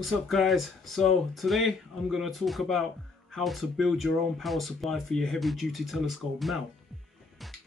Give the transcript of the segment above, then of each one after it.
What's up guys? So today I'm going to talk about how to build your own power supply for your heavy duty telescope mount.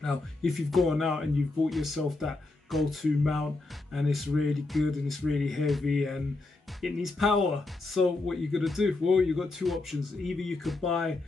Now if you've gone out and you've bought yourself that go-to mount and it's really good and it's really heavy and it needs power so what you're going to do? Well you've got two options either you could buy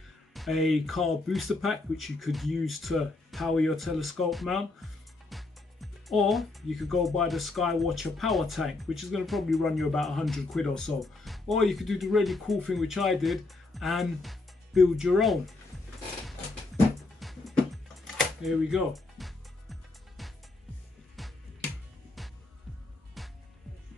a car booster pack which you could use to power your telescope mount or you could go buy the Skywatcher power tank which is going to probably run you about 100 quid or so. Or you could do the really cool thing which I did and build your own. Here we go.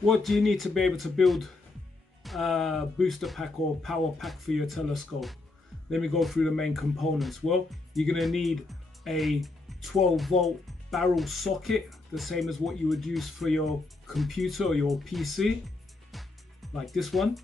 What do you need to be able to build a booster pack or power pack for your telescope let me go through the main components. Well, you're going to need a 12 volt barrel socket, the same as what you would use for your computer or your PC, like this one.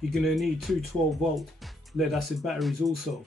You're to need two 12 volt lead acid batteries also,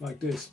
like this.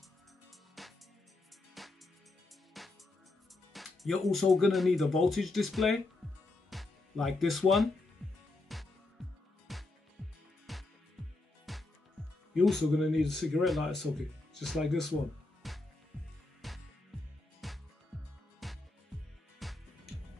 You're also going to need a voltage display, like this one. You're also going to need a cigarette lighter socket, just like this one.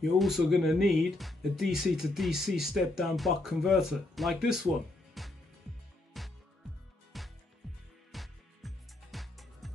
You're also going to need a DC to DC step down buck converter, like this one.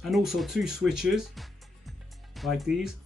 And also two switches, like these.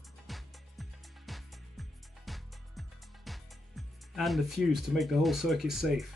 And the fuse to make the whole circuit safe.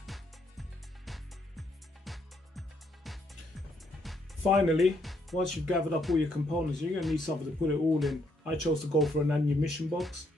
Finally, once you've gathered up all your components, you're to need something to put it all in. I chose to go for an ammunition box.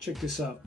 Check this out.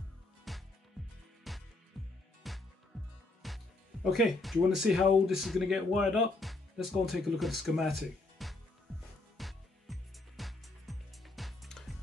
Okay, do you want to see how all this is going to get wired up? Let's go and take a look at the schematic.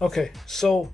Okay, so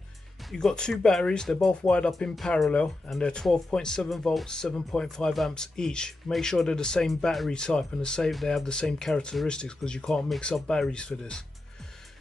You've got two batteries, they're both wired up in parallel and they're 12.7 volts, 7.5 amps each. Make sure they're the same battery type and the same, they have the same characteristics because you can't mix up batteries for this.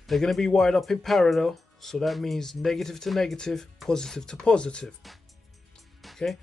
They're going to be wired up in parallel, so that means negative to negative, positive to positive. Okay,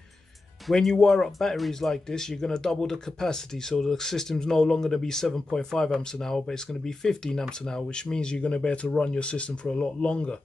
when you wire up batteries like this, you're going to double the capacity, so the system's no longer going to be 7.5 amps an hour, but it's going to be 15 amps an hour, which means you're going to be able to run your system for a lot longer.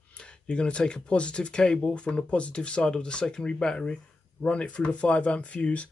You're going to take a positive cable from the positive side of the secondary battery, run it through the 5 amp fuse,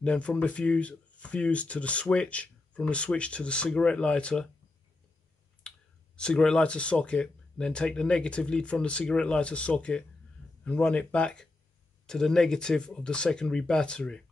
then from the fuse, fuse to the switch, from the switch to the cigarette lighter, cigarette lighter socket, then take the negative lead from the cigarette lighter socket and run it back to the negative of the secondary battery.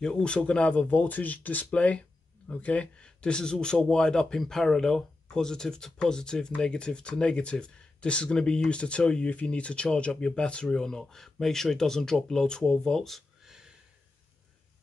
You're also going to have a voltage display. Okay, this is also wired up in parallel, positive to positive, negative to negative. This is going to be used to tell you if you need to charge up your battery or not. Make sure it doesn't drop below 12 volts.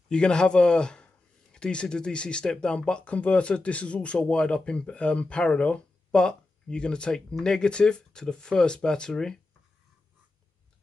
You're going to have a DC to DC step down buck converter. This is also wired up in um, parallel, but you're going to take negative to the first battery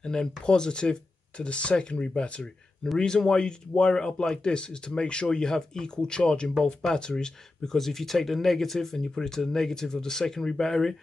and then positive to the secondary battery. And the reason why you wire it up like this is to make sure you have equal charge in both batteries because if you take the negative and you put it to the negative of the secondary battery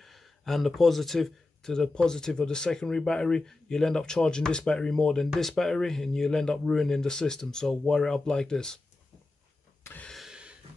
and the positive to the positive of the secondary battery, you'll end up charging this battery more than this battery and you'll end up ruining the system. So wire it up like this.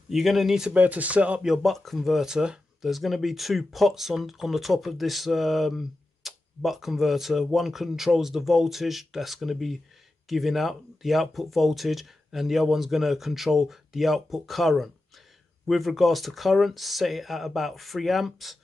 You're going to need to be able to set up your buck converter. There's going to be two pots on, on the top of this um, buck converter. One controls the voltage that's going to be giving out the output voltage and the other one's going to control the output current. With regards to current, set it at about 3 amps.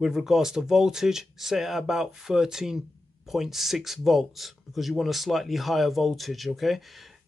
With regards to voltage, set at about 13.6 volts because you want a slightly higher voltage, okay?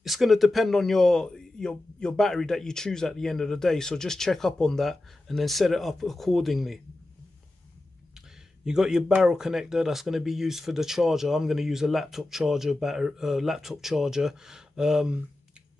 It's going to depend on your, your, your battery that you choose at the end of the day, so just check up on that and then set it up accordingly. You got your barrel connector that's going to be used for the charger. I'm going to use a laptop charger, battery, uh, laptop charger. Um,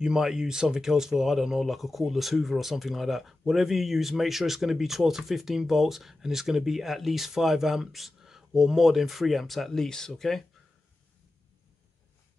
you might use something else for, I don't know, like a cordless hoover or something like that. Whatever you use, make sure it's going to be 12 to 15 volts and it's going to be at least 5 amps or more than 3 amps at least, okay?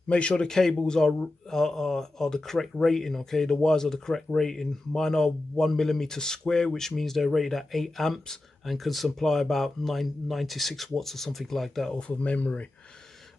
make sure the cables are, are, are, are the correct rating, okay? The wires are the correct rating. Mine are one millimeter square, which means they're rated at 8 amps and can supply about 9, 96 watts or something like that off of memory.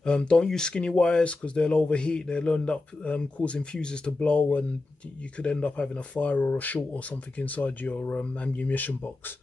Um, don't use skinny wires because they'll overheat. They'll end up um, causing fuses to blow, and you could end up having a fire or a short or something inside your um, ammunition box.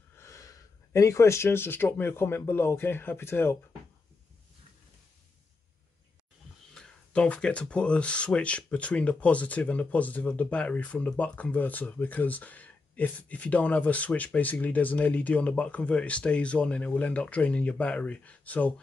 Any questions? Just drop me a comment below, okay? Happy to help. Don't forget to put a switch between the positive and the positive of the battery from the buck converter because if if you don't have a switch basically there's an LED on the buck converter it stays on and it will end up draining your battery so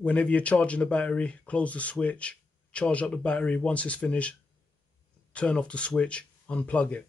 whenever you're charging the battery, close the switch, charge up the battery. Once it's finished, turn off the switch, unplug it.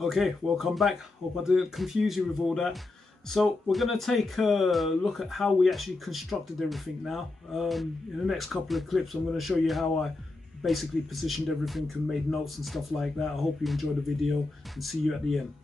Okay, welcome back. Hope I didn't confuse you with all that. So we're going to take a look at how we actually constructed everything now. Um, in the next couple of clips, I'm going to show you how I basically positioned everything and made notes and stuff like that. I hope you enjoy the video and see you at the end.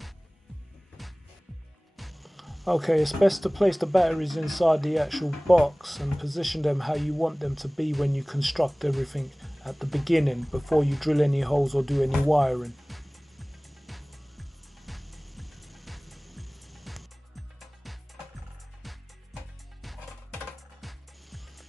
Okay, it's best to place the batteries inside the actual box and position them how you want them to be when you construct everything at the beginning before you drill any holes or do any wiring.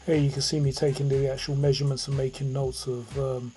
Here you can see me taking the actual measurements and making notes of um,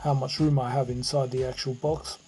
how much room I have inside the actual box.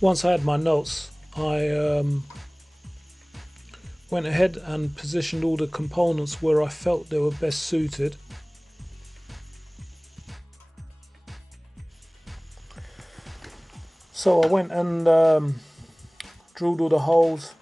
Once I had my notes, I um, went ahead and positioned all the components where I felt they were best suited. So I went and um, drilled all the holes.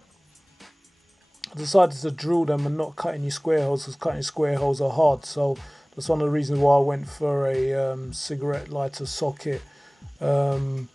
I decided to drill them and not cut any square holes because cutting square holes are hard. So that's one of the reasons why I went for a um, cigarette lighter socket. Um,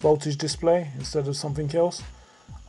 voltage display instead of something else.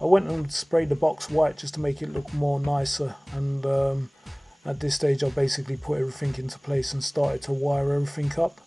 I went and sprayed the box white just to make it look more nicer and um, at this stage I basically put everything into place and started to wire everything up.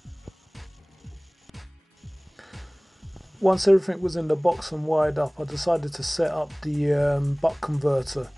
Once everything was in the box and wired up I decided to set up the um, buck converter.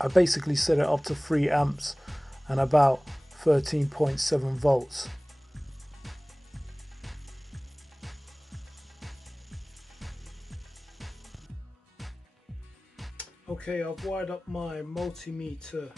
I basically set it up to 3 amps and about 13.7 volts. Okay, I've wired up my multimeter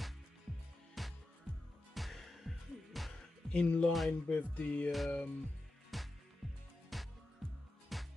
in line with the um,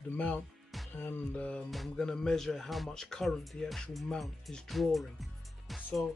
the mount and um, I'm going to measure how much current the actual mount is drawing. So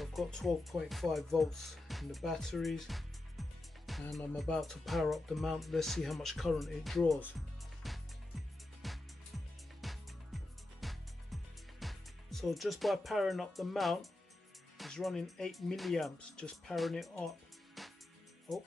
I've got 12.5 volts in the batteries and I'm about to power up the mount. Let's see how much current it draws. So just by powering up the mount, it's running 8 milliamps, just powering it up. Oh,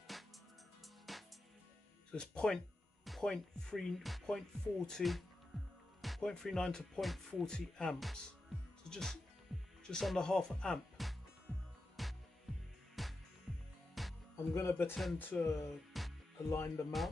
so it's point, point 0.3, 0.40, 0.39 to 0.40 amps. So just, just under half an amp. I'm going to pretend to align the mount.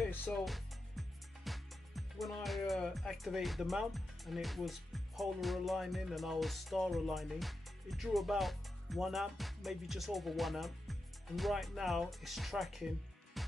Okay, so when I uh, activated the mount and it was polar aligning and I was star aligning, it drew about 1 amp, maybe just over 1 amp. And right now it's tracking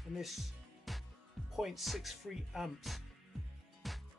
and it's 0.63 amps.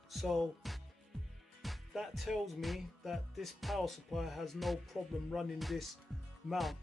So that tells me that this power supply has no problem running this mount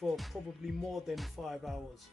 for probably more than 5 hours.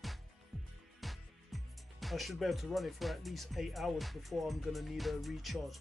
I should be able to run it for at least 8 hours before I'm going to need a recharge.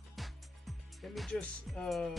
Let me just um,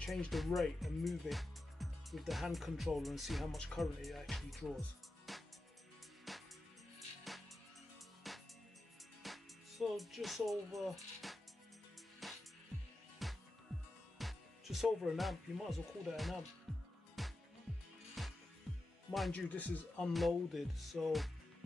change the rate and move it with the hand controller and see how much current it actually draws. So just over just over an amp, you might as well call that an amp. Mind you this is unloaded so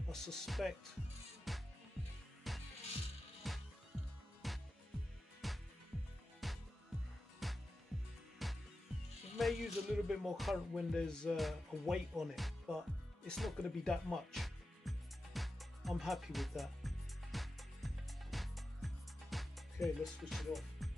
I suspect it may use a little bit more current when there's uh, a weight on it but it's not going to be that much. I'm happy with that. Okay let's switch it off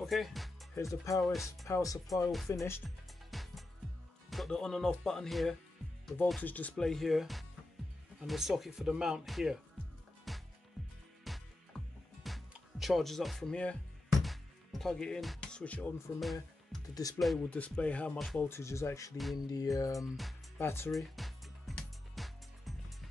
okay here's the power power supply all finished. Got the on and off button here the voltage display here and the socket for the mount here. Charges up from here plug it in switch it on from here. The display will display how much voltage is actually in the um, battery.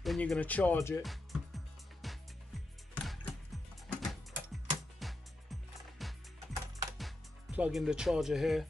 Then you're going to charge it plug in the charger here.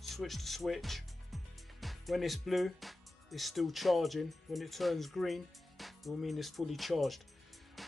Switch the switch. When it's blue it's still charging. When it turns green it will mean it's fully charged.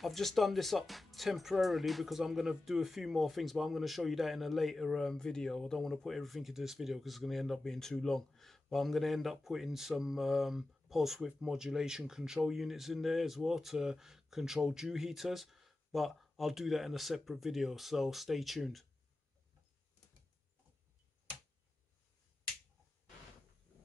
I've just done this up temporarily because I'm going to do a few more things but I'm going to show you that in a later um, video. I don't want to put everything into this video because it's going to end up being too long. But I'm going to end up putting some um, pulse width modulation control units in there as well to control dew heaters. But I'll do that in a separate video so stay tuned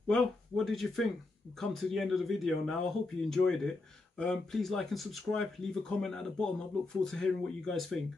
Well, what did you think? We've come to the end of the video now. I hope you enjoyed it. Um, please like and subscribe. Leave a comment at the bottom. I look forward to hearing what you guys think.